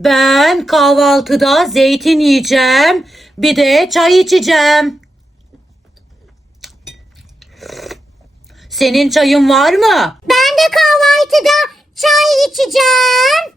Ben kahvaltıda zeytin yiyeceğim. Bir de çay içeceğim. Senin çayın var mı? Ben de kahvaltıda çay içeceğim.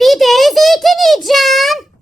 Bir de zeytin yiyeceğim.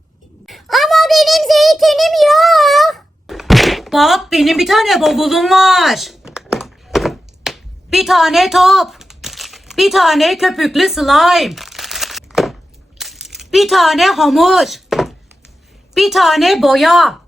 Ama benim zeytinim yok. Bak benim bir tane bavulum var. Bir tane top. Bir tane köpüklü slime. Bir tane hamur. Bir tane boya.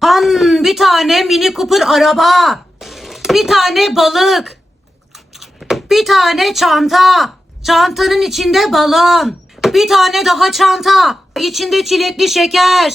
Han bir tane mini Cooper araba. Bir tane balık. Bir tane çanta. Çantanın içinde balon. Bir tane daha çanta. İçinde çilekli şeker.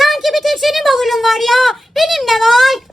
Sanki bir tek senin bavulun var ya. Benim de var.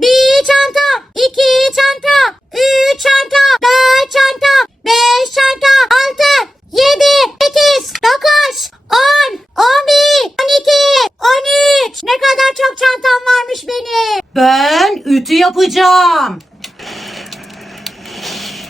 Bir çanta, iki çanta, üç çanta, dört çanta, beş çanta, altı, yedi, sekiz, dokuz, on, on bir, on iki, on üç. Ne kadar çok çantam varmış benim. Ben ütü yapacağım.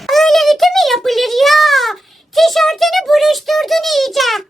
Öyle ütü mü yapılır ya? Tişörtünü buruşturdun iyice.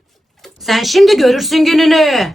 Sen şimdi görürsün gününü.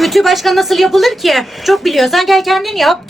Ütü başka nasıl yapılır ki? Çok biliyorsan gel kendin yap.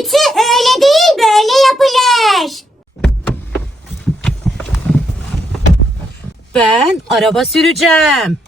Ütü öyle değil böyle yapılır. Ben araba süreceğim.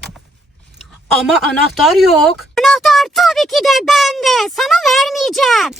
Ama anahtar yok. Anahtar tabii ki de bende. Sana vermeyeceğim.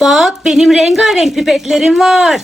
Bak benim rengarenk pipetlerim var.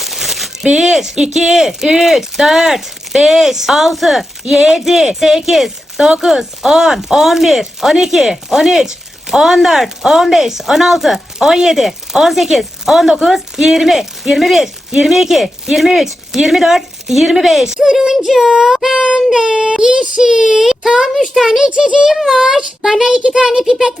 1, 2, 3, 4, 5, 6, 7, 8, 9, 10, 11, 12, 13, 14, 15, 16, 17, 18, 19, 20, 21, 22, 23, 24, 25. Turuncu, pembe, yeşil. Tam üç tane içeceğim var. Bana iki tane pipet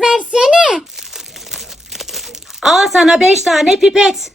versene. Al sana 5 tane pipet.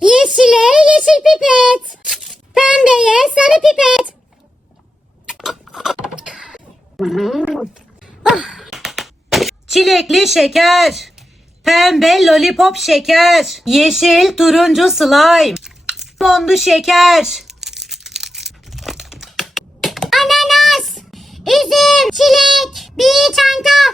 Yeşile yeşil pipet. Pembeye sarı pipet. Çilekli şeker. Pembe lollipop şeker. Yeşil turuncu slime. Limonlu şeker.